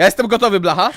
Ja jestem gotowy, blacha.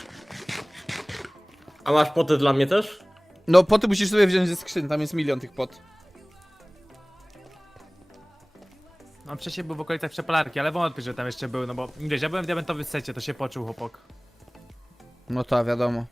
A masz poty dla mnie też? No, poty musisz sobie wziąć ze skrzyni, tam jest milion tych pot. On przecież był w okolicach przepalarki, ale wątpię, że tam jeszcze był, no bo wiesz, ja byłem w diamentowym secie, to się poczuł chłopak. No to wiadomo.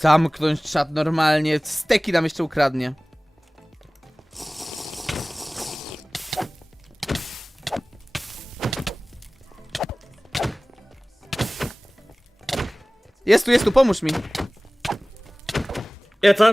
Zamknąć czat normalnie. Steki nam jeszcze ukradnie. Jest tu, jest tu, pomóż mi. Jece?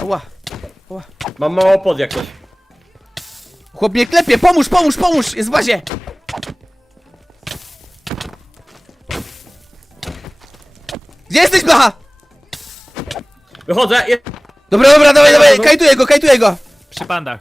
Ała. Mam mało pod jak coś. Chłop mnie klepie, pomóż, pomóż, pomóż! Jest w bazie! Gdzie jesteś, blacha? Wychodzę, je... Dobra, dobra, dawaj, Ja dawaj, kajtuję go, kajtuję go! Przy pandach.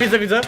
widzę, widzę.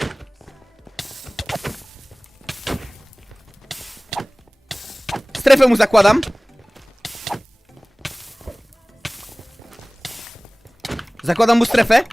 Strefę mu zakładam. Zakładam mu strefę.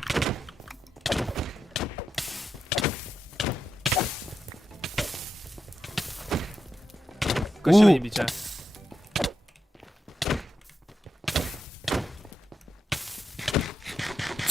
Kościoł U. nie bicie.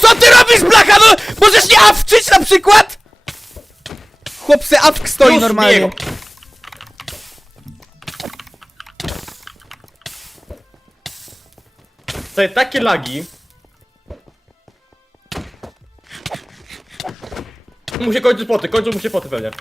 Co ty robisz, blacha? No, możesz nie awczyć na przykład? Chłop se awk stoi Już normalnie. Tutaj takie lagi. Mu się kończyć poty, kończą mu się poty pewnie.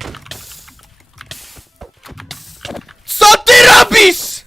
Co ty robisz?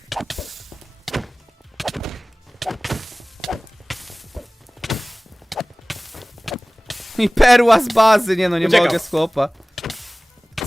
I perła z bazy, nie no, nie mogę z chłopa.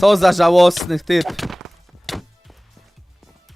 Co za żałosny typ.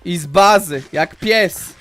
I z bazy, jak pies.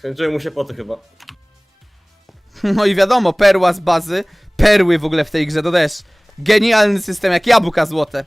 Skończyły mu się poty chyba. No i wiadomo, perła z bazy, perły w ogóle w tej grze, to też genialny system, jak jabłka złote.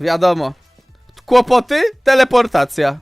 Wiadomo. Kłopoty, teleportacja.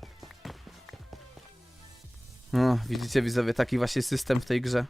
No, widzicie widzowie, taki właśnie system w tej grze.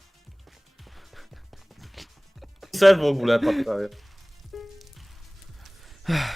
Ser w ogóle padł prawie.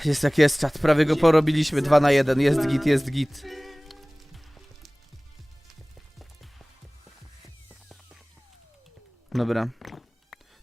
Jest jak jest czat, prawie go porobiliśmy 2 na 1, jest git, jest git. Dobra.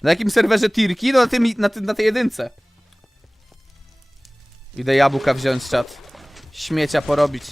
Na jakim serwerze Tirki? No na, tym, na, tym, na tej jedynce. Idę jabłka wziąć czat. Śmiecia porobić.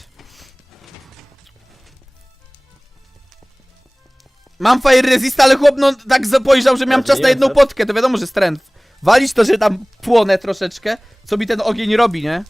Mam fire resist, ale chłop no tak spojrzał, że miałem czas na jedną potkę, to wiadomo, że strength. Walić to, że tam płonę troszeczkę, co mi ten ogień robi, nie?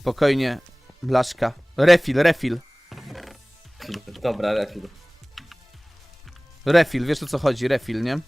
Spokojnie, blaszka. Refill, refill. Dobra, refil. Refill, wiesz o co chodzi, refill, nie?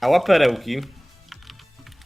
A perełki.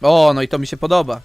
O, no i to mi się podoba.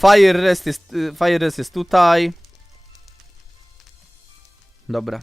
Fire rest jest, y, fire rest jest tutaj. Dobra.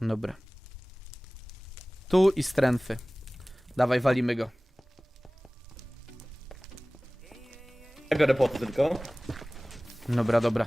Dobra. Tu i strengthy. Dawaj, walimy go. Ja biorę tylko. Dobra, dobra.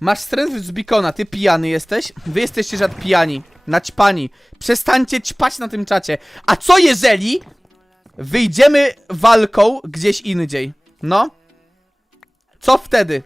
Masz strength z Beacona, ty pijany jesteś? Wy jesteście żad pijani, naćpani. Przestańcie ćpać na tym czacie. A co jeżeli wyjdziemy walką gdzieś indziej? No? Co wtedy?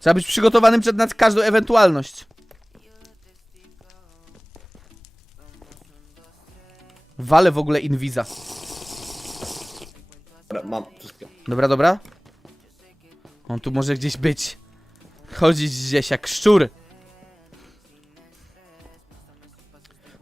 Trzeba być przygotowanym przed na każdą ewentualność. Wale w ogóle inwiza. Dobra, mam wszystko. Dobra, dobra. On tu może gdzieś być. Chodzić gdzieś jak szczur.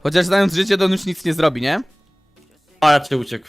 Chociaż znając życie, to on już nic nie zrobi, nie? A raczej uciekł.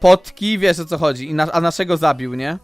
Potki, wiesz o co chodzi. I na, a naszego zabił, nie?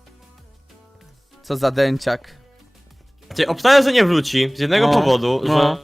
Co za dęciak. Znaczy, obstawiam, że nie wróci z jednego No, powodu, no.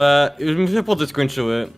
że e, już mi się poty skończyły.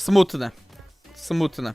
Smutne. Smutne.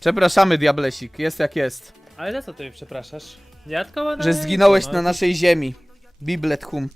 Przepraszamy, Diablesik. Jest jak jest. Ale za co ty mnie przepraszasz? Ja tylko na... Że zginąłeś no, na naszej ziemi. Biblet hump.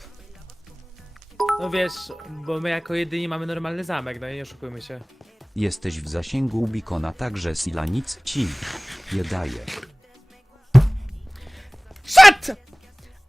No wiesz, bo my jako jedyni mamy normalny zamek, no i nie oszukujmy się. Jesteś w zasięgu Bikona, także Sila nic ci nie daje. Szat!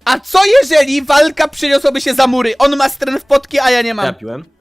A co jeżeli walka przyniosłaby się za mury? On ma stren w potki, a ja nie mam. Ja piłem.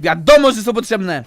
Wiadomo, że są potrzebne.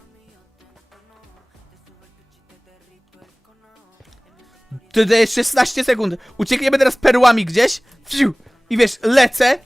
Ty dajesz 16 sekund. Uciekniemy teraz perłami gdzieś. Fiu. I wiesz, lecę.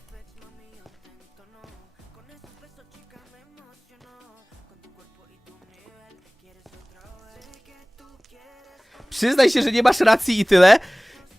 Przyznaj się, że nie masz racji i tyle.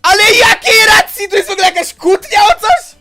Ale jakiej racji? To jest w ogóle jakaś kłótnia o coś?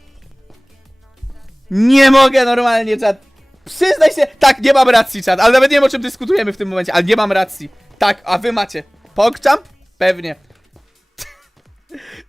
Nie mogę normalnie, czat. Przyznaj się, tak, nie mam racji, czat, ale nawet nie wiem o czym dyskutujemy w tym momencie, ale nie mam racji. Tak, a wy macie. Pogchamp? Pewnie.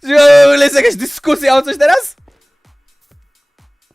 Czy w ogóle jest jakaś dyskusja o coś teraz?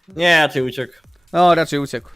Nie, raczej uciekł. No, raczej uciekł.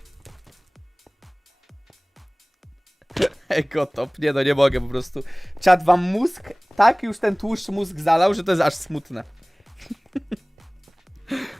Ego top, nie no, nie mogę po prostu. Czat wam mózg, tak już ten tłuszcz mózg zalał, że to jest aż smutne.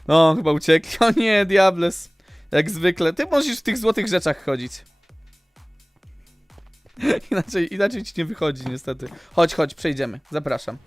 No, chyba uciekli. O nie, Diables. Jak zwykle. Ty musisz w tych złotych rzeczach chodzić. Inaczej, inaczej ci nie wychodzi, niestety. Chodź, chodź, przejdziemy. Zapraszam.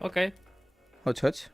Okej. Chodź, chodź.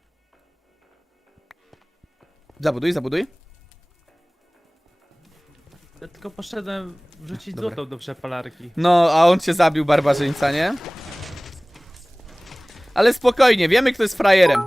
Zabuduj, zabuduj. Ja tylko poszedłem wrzucić Dobra. złotą do przepalarki. No, a on cię zabił, barbarzyńca, nie? Ale spokojnie, wiemy kto jest frajerem.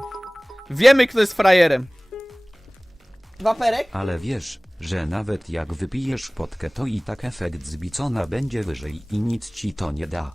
Wiemy kto jest frajerem. Waperek? Ale wiesz, że nawet jak wypijesz potkę to i tak efekt z Bicona będzie wyżej i nic ci to nie da.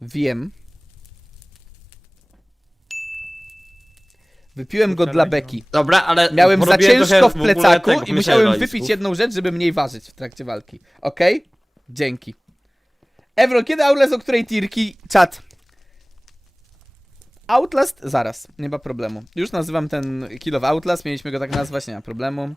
Wiem. Wypiłem go dla Beki. Dobra, ale... Miałem za porobiłem ciężko trochę w ogóle plecaku tego, i musiałem wypić jedną rzecz, żeby mniej ważyć w trakcie walki. Okej? Dzięki. Evro, kiedy Outlast, o której tirki? Czat. Outlast? Zaraz, nie ma problemu. Już nazywam ten kill of Outlast, mieliśmy go tak nazwać, nie ma problemu.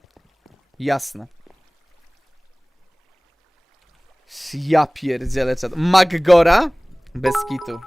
Jasne. Ja pierdzielę czat. Maggora? Bez kitu.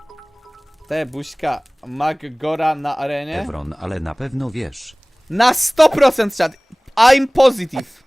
Te buźka. Maggora na arenie? Evron, ale na pewno wiesz. Na 100% czat. I'm positive.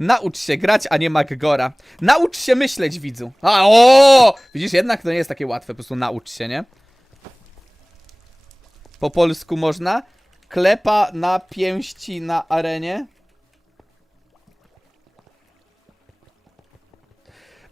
Naucz się grać, a nie Maggora. Naucz się myśleć, widzu. A, o! Widzisz, jednak to nie jest takie łatwe, po prostu naucz się, nie? Po polsku można. Klepa na pięści na arenie.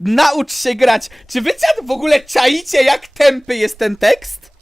Naucz się grać! Czy wy w ogóle czaicie, jak tępy jest ten tekst?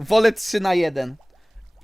Wolę 3 na 1.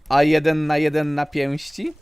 A 1 na 1 na pięści?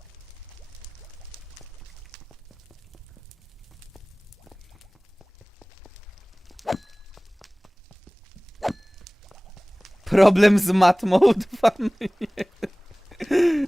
Problem z matmą 2 na 1.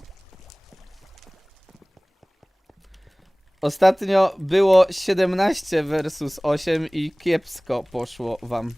Ostatnio było 17 versus 8 i kiepsko poszło wam.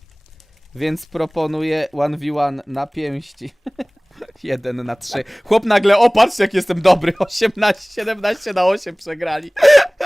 Więc proponuję 1v1 na pięści. 1 na 3. Chłop nagle, o patrz jak jestem dobry. 18, 17 na 8 przegrali.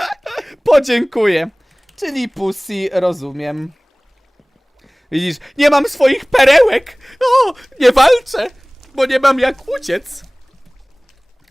Podziękuję. Czyli pussy, rozumiem. Widzisz, nie mam swoich perełek. O, nie walczę, bo nie mam jak uciec.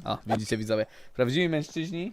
O, widzicie widzowie. Prawdziwi mężczyźni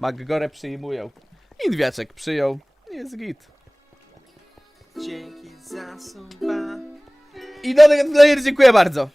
Maggorę przyjmują. Indwiaczek przyjął. Jest git. Dzięki za suba. I Donek Player, dziękuję bardzo.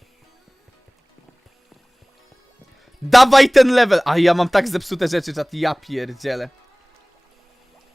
Dawaj ten level. A ja mam tak zepsute rzeczy, czat. Ja pierdzielę.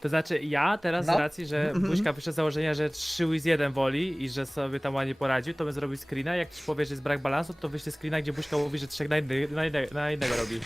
To znaczy ja teraz No. z racji, że Buźka pisze z założenia, że 3 z 1 woli i że sobie tam ładnie poradził, to bym zrobił screena. Jak ktoś powie, że jest brak balansu, to wyślę screena, gdzie Buźka mówi, że 3 na, jedny, na, jednego, na jednego robi.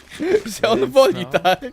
Że on Więc woli, no. tak.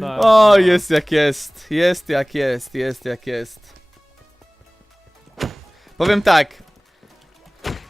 Tak, O, no. jest jak jest. Jest jak jest. Jest jak jest. Powiem tak.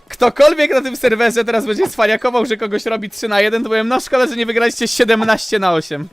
Ktokolwiek na tym serwerze teraz będzie swaniakował, że kogoś robi 3 na 1, to powiem, no szkoda, że nie wygraliście 17 na 8.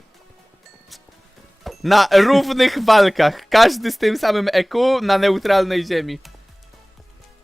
Na równych walkach. Każdy z tym samym EQ na neutralnej ziemi.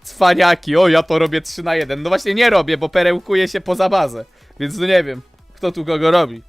Cwaniaki, o ja to robię 3 na 1. No właśnie nie robię, bo perełkuję się poza bazę. Więc no nie wiem, kto tu kogo robi.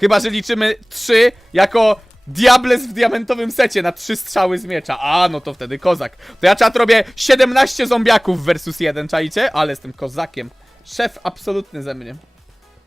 Chyba, że liczymy 3 jako Diables w diamentowym secie na trzy strzały z miecza. A, no to wtedy kozak. To ja czat robię 17 zombiaków versus 1, czajcie? Ale jestem kozakiem. Szef absolutny ze mnie.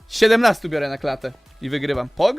17 biorę na klatę i wygrywam. Pog?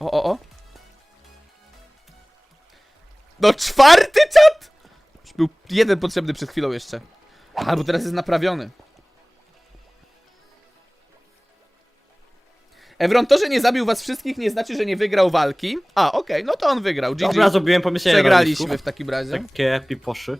O, o, o. No czwarty czat? Był jeden potrzebny przed chwilą jeszcze. A, bo teraz jest naprawiony. Evron, to, że nie zabił was wszystkich nie znaczy, że nie wygrał walki. A, okej, no to on wygrał. GG. Dobra, zrobiłem pomyślenie Przegraliśmy w takim razie. Takie piposzy.